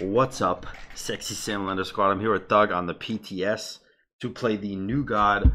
What's up, sexy Salamander Squad? I'm here with Thug on the PTS to play the new god.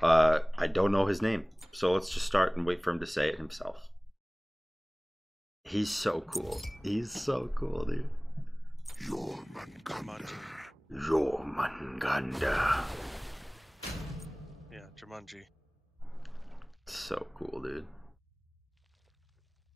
Uh, I don't know his name, so let's just start and wait for him to say it himself. He's so cool. He's so cool, dude. Jumanji. Jormungandr. Yeah, Jumanji. So cool, dude.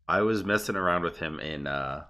I was messing around with him in uh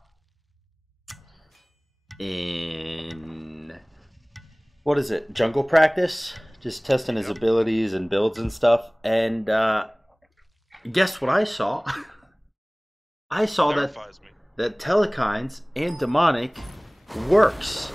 in what is it? Jungle practice, just testing his Yep. abilities and builds and stuff. And uh guess what I saw? I saw that me. that Telkhines and Demonic works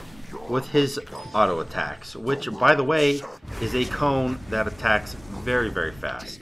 with his auto attacks, which by the way is a cone that attacks very very fast.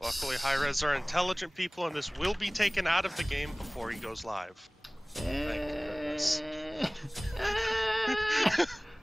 Luckily, Hi-Rez are intelligent people, and this will be taken out of the game before he goes live. goodness.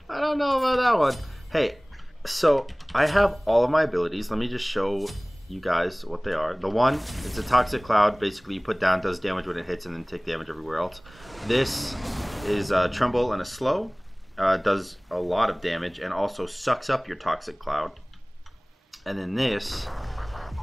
I don't know about that one. Hey, so I have all of my abilities. Let me just show you guys what they are. The one, it's a toxic cloud. Basically, you put down, does damage when it hits, and then take damage everywhere else. This is a tremble and a slow. Uh, does a lot of damage and also sucks up your toxic cloud. And then this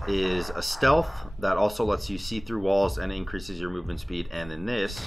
is a stealth that also lets you see through walls and increases your movement speed. And then this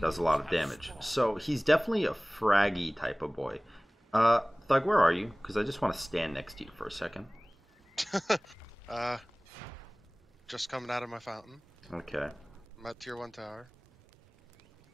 does a lot of damage. So he's definitely a fraggy type of boy. Uh, Thug, where are you? Because I just want to stand next to you for a second. Uh, just coming out of my fountain. Okay. I'm at tier one tower.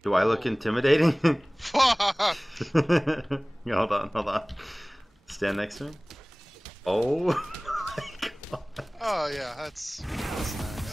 Do I look intimidating? Fuck! Yeah, hold on, hold on. Stand next to me. Oh my god. Oh yeah, that's that's nice.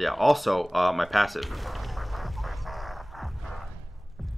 Yeah. Also, uh, my passive.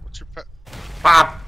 What's your pet? Pop.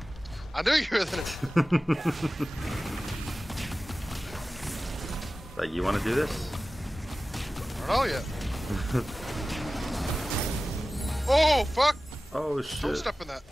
I knew you were gonna. like, you want to do this? I don't know yet. oh fuck! Oh shit! Don't step in that.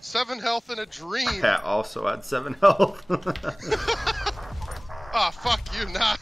Seven health in a dream. Cat also had seven health. Ah, fuck you, nah.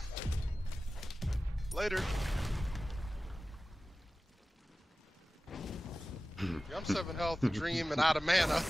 Later. Mm-hmm. I'm seven health, a dream, and out of mana.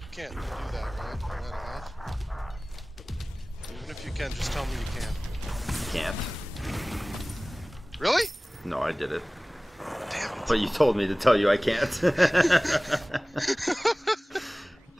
You can't do that, right? You're out of health. Even if you can, just tell me you can't. Can't. Really? No, I did it. Damn it. But you told me to tell you I can't.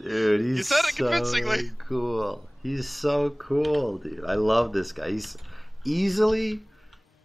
dude, he's You said it so convincingly. cool. He's so cool, dude. I love this guy. He's easily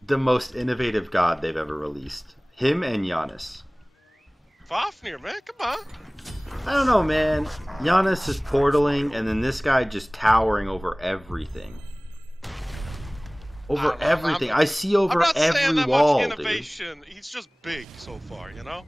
the most innovative god they've ever released. Him and Janus. Fafnir, man, come on. I don't know, man. Janus is portaling, and then this guy just towering over everything. Over I don't I'm- everything. I see over I'm not every wall. He's just big so far, you know?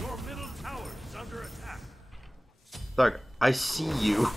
Your middle tower is under attack. Look, I see you.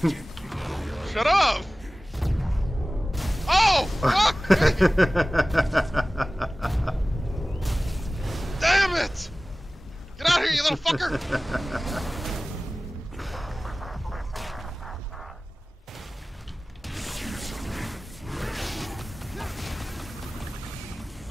Shut up! Oh, fuck! Damn it! Get out of here, you little fucker!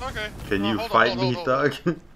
Okay. Can Oh, you on, fight hold me, on, hold on. Thug?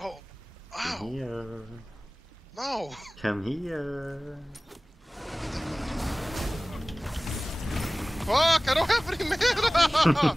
Oh, Come ow! here. No! Come here. Fuck! I don't have any mana!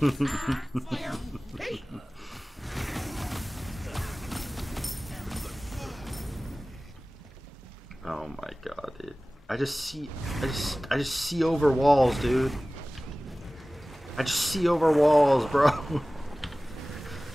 Oh my god, dude. I just see I just I just see over walls, dude. I just see over walls, bro.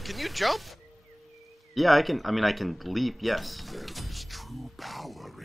Can you jump? yeah, I can I mean I can leap, yes.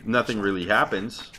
Nothing really happens.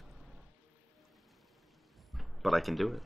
But I can do it.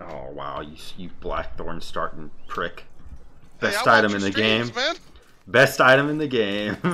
Oh wow, you, you Blackthorn starting prick. Best hey, item in the streams, game. Man. Best item in the game.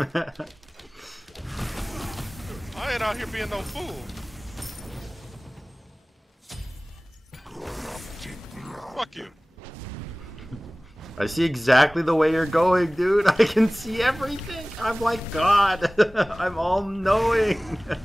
I ain't out here being no fool. Fuck you. I see exactly the way you're going, dude. I can see everything. I'm like God. I'm all knowing.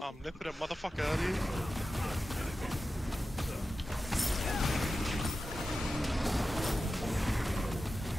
Omnipotent motherfucker, are you?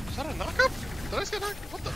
Is that a knockup? Did I just get knocked? What the?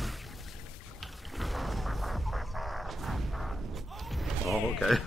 Oh, okay.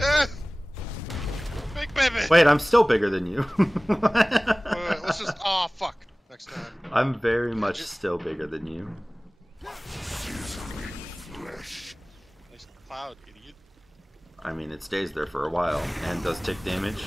Eh! Big baby! Wait, I'm still bigger than you. Wait, wait, just. Oh, fuck. Next time. I'm very much still bigger than you. Nice cloud, idiot. I mean, it stays there for a while and does tick damage.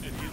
Idiot.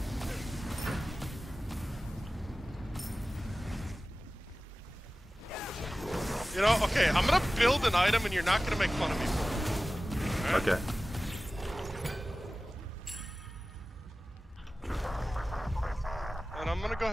You know, okay, I'm gonna build an item and you're not gonna make fun of me for it. Alright? Okay.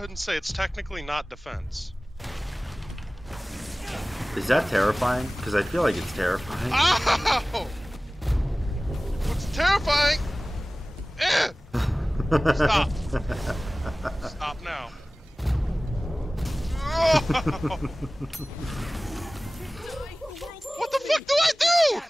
Ahead and say it's technically not defense. Is that terrifying? Because I feel like it's terrifying. Ow! What's terrifying? Eh! Stop. Stop now. Oh! what the fuck do I do?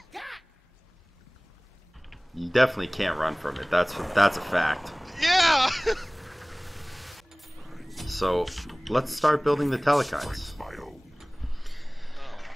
You definitely can't run from it. That's that's a fact. Yeah! So let's start building the telekites.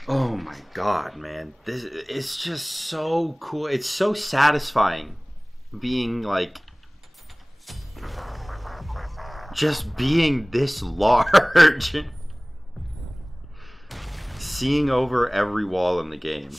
Oh my god, man. This it's just so cool. It's so satisfying being like just being this large. Seeing over every wall in the game.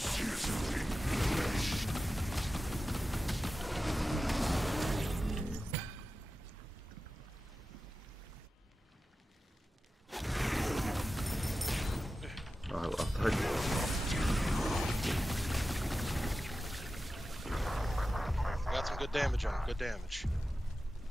Damage on him.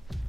Good damage.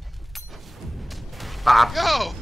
Bop. Go!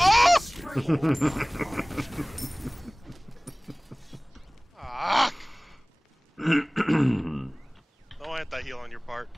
Oh! ah! No anti-heal on your part.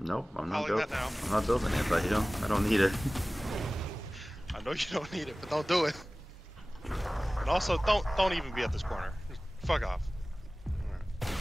Nope, I'm not building. I'm not building anti-heal. I don't need it. I know you don't need it, but don't do it. And also, don't don't even be at this corner. Just fuck off. Alright.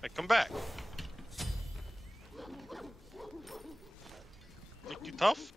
Hey, come back. Think you tough,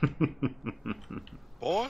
boy?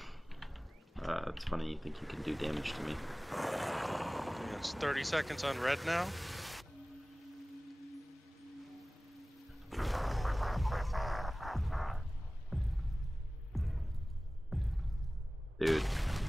uh, it's funny you think you can do damage to me. Yeah, It's 30 seconds on red now. Dude,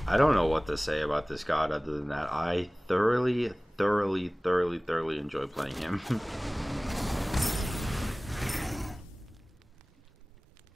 I don't know what to say about this god other than that. I thoroughly, thoroughly, thoroughly, thoroughly enjoy playing him.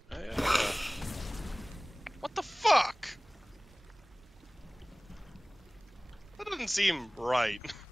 What the fuck? That doesn't seem right.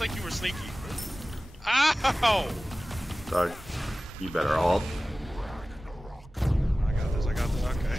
think you were sneaky. Ow! so, you better hold. I got this. I got this. Okay.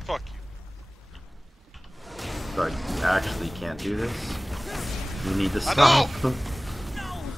Fuck you. but you actually can't do this. You need to I stop. know!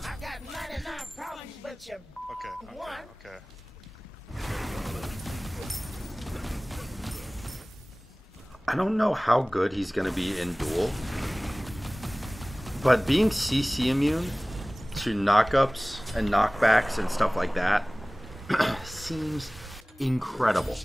I got 99 problems with you. Okay. Okay. One. Okay. I don't know how good he's gonna be in duel, but being CC immune to knockups and knockbacks and stuff like that seems incredible.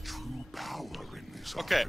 Okay.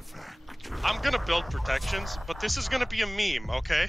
I'm gonna build protections, but this is gonna be a meme, okay?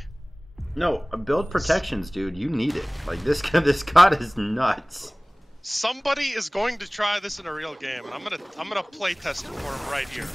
No, build protections, dude. You need it. Like this this god is nuts. Somebody is going to try this in a real game, and I'm gonna I'm gonna play test it for him right here.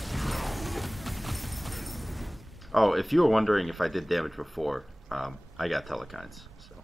Oh, if you were wondering if I did damage before, um, I got Telkhines. So.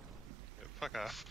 Yeah, fuck off.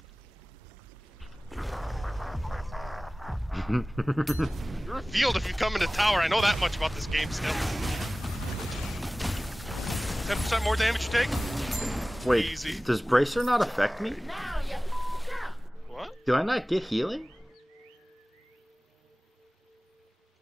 You're revealed if you come into tower. I know that much about this game still. 10% more damage you take? Wait, Easy. does Bracer not affect me? Now you f***ed up. What? Do I not get healing?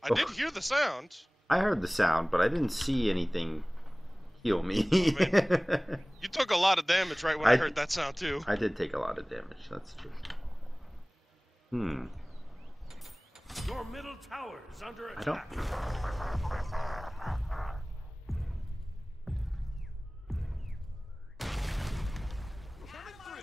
I did hear the sound. I heard the sound, but I didn't see anything heal me. You took a lot of damage right when I, I- heard that sound too. I did take a lot of damage. That's true. Hmm. Your middle tower is under I don't.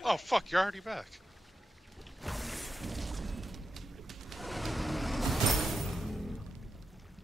Oh fuck, you're already back.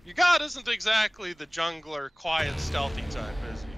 Your god isn't exactly the jungler, quiet, stealthy type, is he?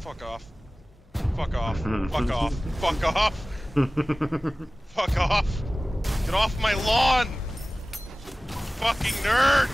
Fuck off. Fuck off. Fuck off. Fuck off. Fuck off. Get off my lawn! Fucking nerd!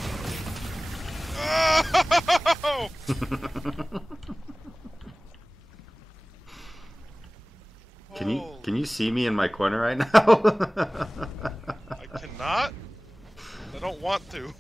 Oh! Can you Holy- can you see me in my corner right now? I cannot. I don't want to.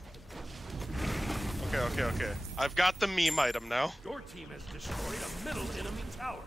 Okay, okay, okay. I've got the meme item now. Your team has destroyed a middle enemy tower.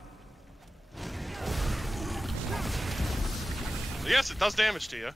Yes, it does damage to you.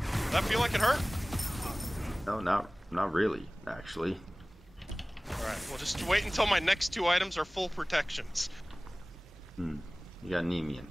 Does that feel like it hurt? no, not not really. Actually, Alright, well just wait until my next two items are full protections. hmm. You got Nemean.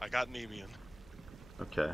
I got Nemean. Okay.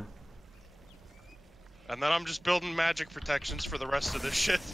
And then I'm just building magic protections for the rest of this shit.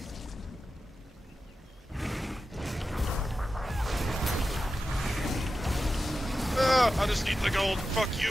Ah, I just need the gold. Fuck you.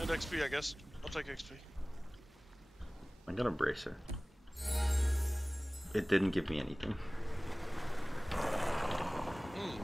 And XP, I guess. I'll take XP. I got gonna bracer. It didn't give me anything. Hmm.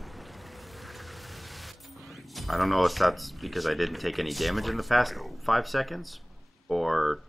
I don't know if that's because I didn't take any damage in the past five seconds, or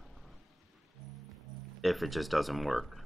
if it just doesn't work.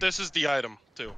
This is the item, too.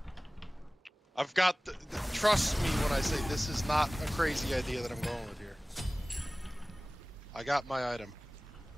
I've got the, the- Trust me when I say this is not a crazy idea that I'm going with here. I got my item.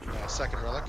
Uh, second relic.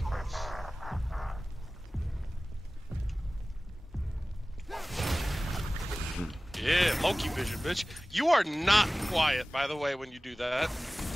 Loki vision, bitch. You are not quiet, by the way, when you do that.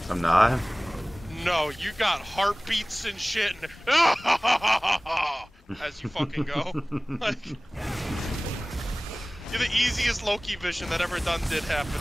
I'm not. No, you got heartbeats and shit, and as you fucking go. like, you're the easiest Loki vision that ever done did happen.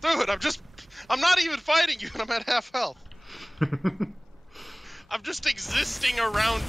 Dude, I'm just, I'm not even fighting you, and I'm at half health. I'm just existing around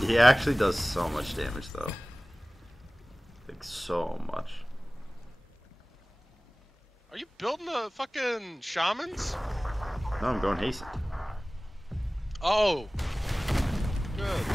you. he actually does so much damage, though. Like so much. Are you building the fucking shamans? No, I'm going hasten. Oh. Good.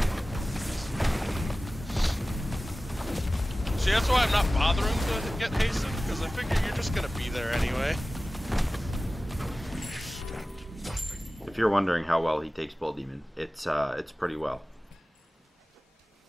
See, that's why I'm not bothering to get hastened, because I figure you're just gonna be there anyway. You're wondering how well he takes Bull Demon, it's uh, it's pretty well.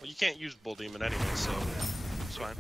Well, you can't use Bull Demon anyway, so it's fine.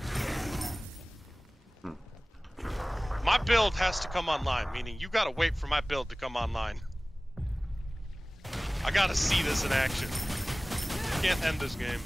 My build has to come online, meaning you gotta wait for my build to come online. I gotta see this in action. Can't end this game.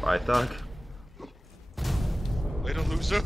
Bye, Thug. Later, loser.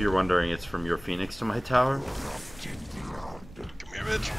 If you're wondering, it's from your Phoenix to my tower. Come here, bitch.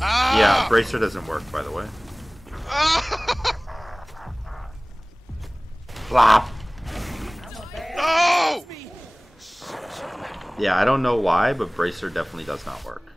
Ah! Yeah, Bracer doesn't work, by the way. Ah! Flop. no! Yeah, I don't know why, but Bracer definitely does not work.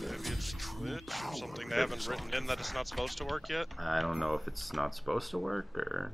Maybe it's Twitch or something they haven't written in that it's not supposed to work yet. I don't know if it's not supposed to work or.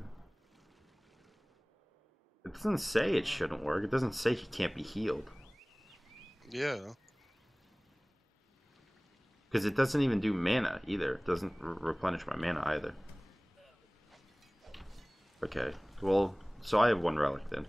It doesn't say it shouldn't work. It doesn't say he can't be healed. Yeah. Because it doesn't even do mana either. It doesn't re- replenish my mana either. Okay, well, so I have one relic then.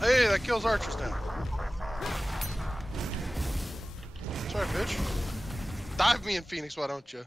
Hey, that kills archers now. Sorry, bitch. Dive me in Phoenix, why don't you?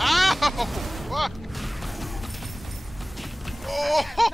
Ow. Fuck! Oh,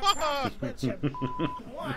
come on! But you one.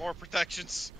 More protections.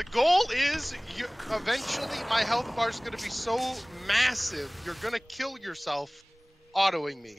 The goal is you, eventually my health bar is going to be so massive you're going to kill yourself autoing me.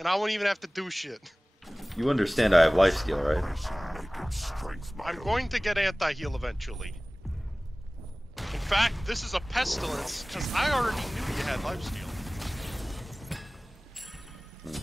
And I won't even have to do shit. you understand I have lifesteal, right? I'm going to get anti-heal eventually. In fact, this is a pestilence because I already knew you had lifesteal. Hmm.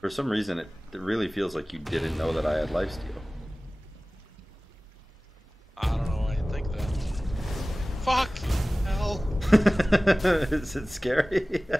For some reason, it, it really feels like you didn't know that I had lifesteal. I don't know why you think that. Fuck hell. Is it scary?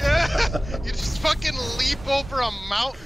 Yeah, you just fucking leap over a mountain.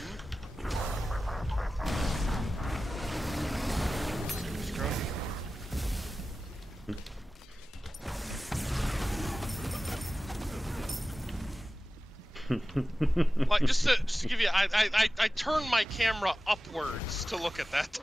like just to, just to give you, I, I I I turn my camera upwards to look at that,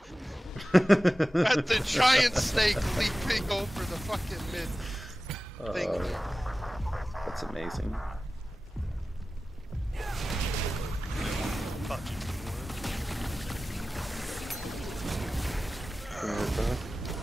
at the giant snake leaping over the fucking mid thing. Uh, that's amazing.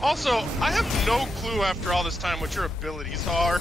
Also, I have no clue after all this time what your abilities are.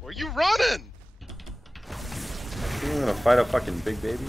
Where you running? You gonna fight a fucking big baby?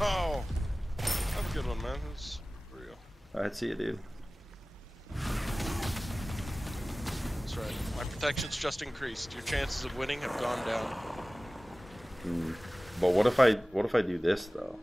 oh, man. It's real. Alright, see you, dude. That's right. My protection's just increased. Your chances of winning have gone down. Hmm. But what if I what if I do this though?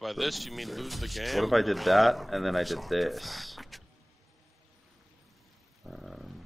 By this, you mean lose the game? What if I did that and then I did this? Um,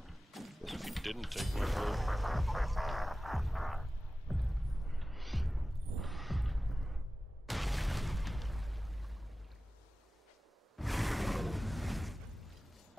if you didn't take my vote?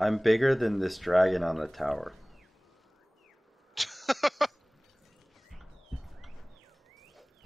I'm bigger than this dragon on the tower.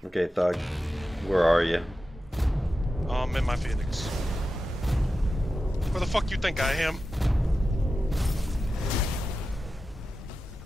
Okay, Thug. Where are you? I'm in my Phoenix. Where the fuck you think I am?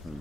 Hmm.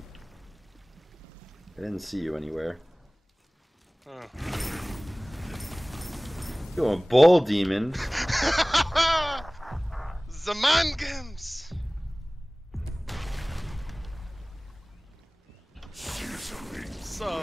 I didn't see you anywhere. Oh. You're a bull demon. Zaman games. So,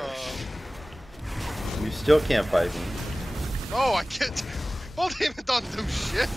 You still can't fight me. oh, I can't. Well, Demon don't do shit.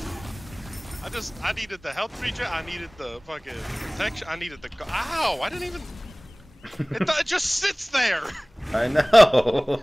I just, I needed the health regen. I needed the fucking protection. I needed the. Ow! I didn't even. It, do- it just sits there. I know.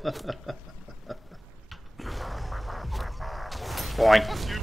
Boink. Fuck you.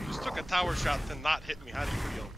You just took a tower shot to not hit me. How do you feel?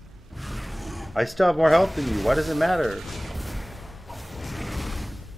I still have more health than you. Why does it matter?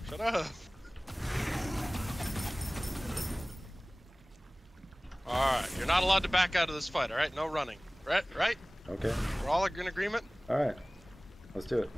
Shut up. Alright, you're not allowed to back out of this fight, alright? No running. Right? Right? Okay. We're all in agreement? Alright. Let's do it.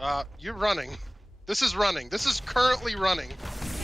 Uh, you're running. This is running. This is currently running.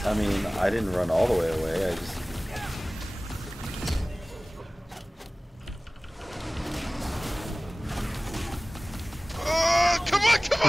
I mean, I didn't run all the way away. I just.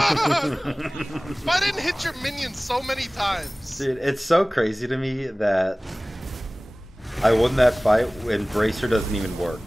Come on, come on! I didn't hit your minion so many times. Dude, it's so crazy to me that I won that fight when Bracer doesn't even work.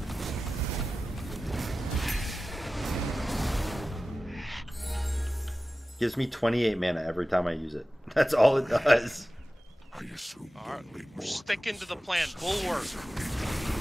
Gives me 28 mana every time I use it. That's all it does. I assume Alright, only we're sticking to the plan. Bulwark.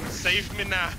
Save me now.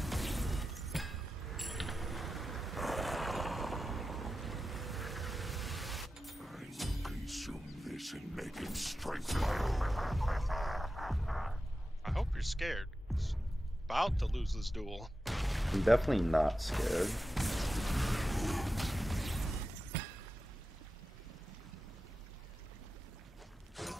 Scared. 'cause About to lose this duel. I'm definitely not scared.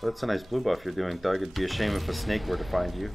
That's a nice blue buff you're doing, Doug. It'd be a shame if a snake were to find you.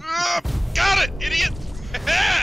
Ah, got it, idiot!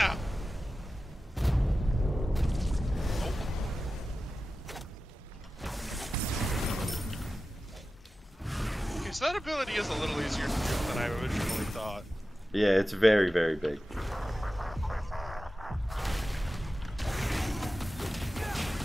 Yeah, it's very, very big.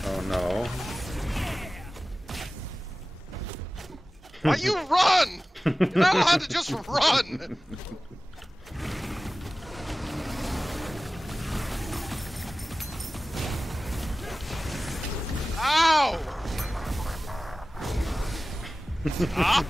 Oh no. Why you run? You're not allowed to just run! Ow! Stop!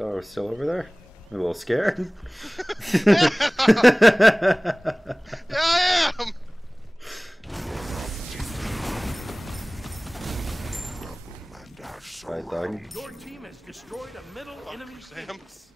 Oh, we're still over there? A little scared? Yeah, I am! And our Doug. Your team has destroyed a middle enemy Sam. base.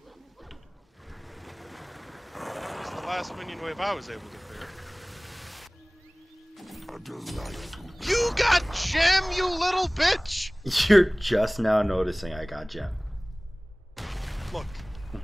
It's the last minion wave I was able to clear. A delightful You got gem, you little bitch! You're just now noticing I got gem. Look, I'm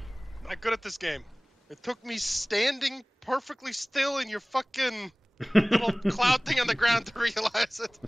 not good at this game. It took me standing perfectly still in your fucking little cloud thing on the ground to realize it.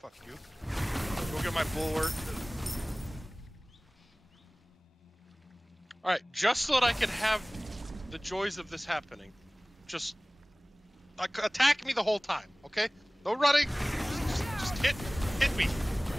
Fuck you. Go get my bulwark. Alright, just so that I can have the joys of this happening, just attack me the whole time, okay? No running. Just, just hit, hit me.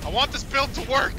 I want this build to work.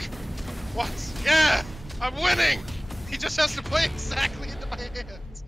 What? Yeah, I'm winning. He just has to play exactly into my hands.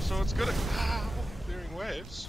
So it's good at ah, clearing waves.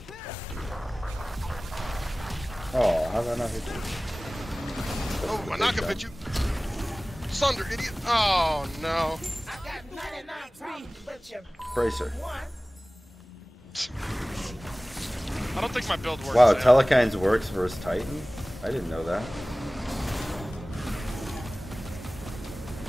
Oh, how did I not hit you? Oh, my knock hit you. Sunder, idiot. Oh no. I got 99 problems, but you Bracer. one. I don't think my build works. Wow, Sam. Telkhines works versus Titan? I didn't know that.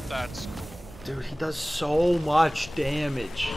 That's cool. Dude, he does so much damage.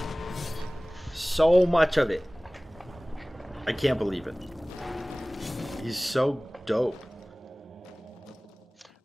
So much of it. I can't believe it. He's so dope.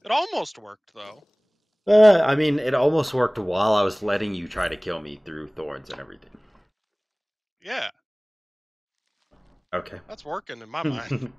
It almost worked though. Uh, I mean, it almost worked while I was letting you try to kill me through thorns and everything. Yeah, Okay. that's working in my mind.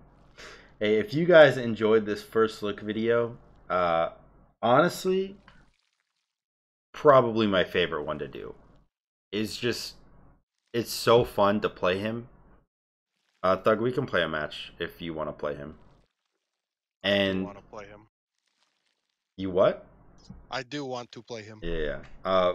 hey, if you guys enjoyed this first look video, uh, honestly, probably my favorite one to do. Is just, it's so fun to play him. Uh, Thug, we can play a match if you want to play him. I And want to play him. you what? I do want to play him. Yeah. Uh,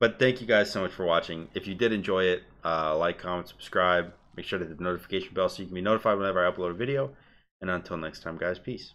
but thank you guys so much for watching. If you did enjoy it, uh, like, comment, subscribe. Make sure to hit the notification bell so you can be notified whenever I upload a video. And until next time, guys, peace.